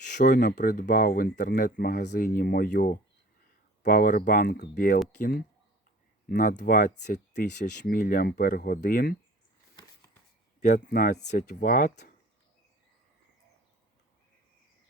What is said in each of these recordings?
Щойно придбав в інтернет-магазині мою Powerbank Belkin на 20 тисяч мАч, 15 Вт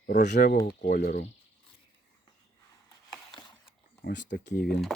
рожевого кольору. Ось такий він.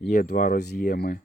Є два роз'єми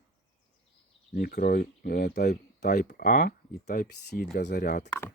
мікро, е, Type, Type A і Type C для зарядки.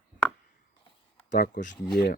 Також є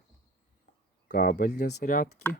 кабель для зарядки.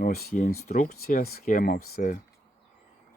Ось є інструкція, схема, все,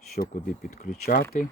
що куди підключати.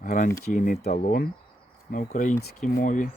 Гарантійний талон на українській мові.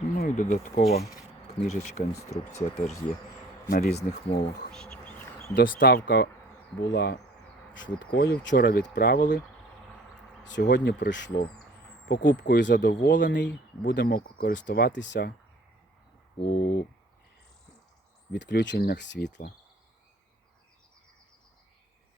Ну і додаткова книжечка, інструкція теж є на різних мовах. Доставка була швидкою. Вчора відправили, сьогодні прийшло. Покупкою задоволений, будемо користуватися у відключеннях світла.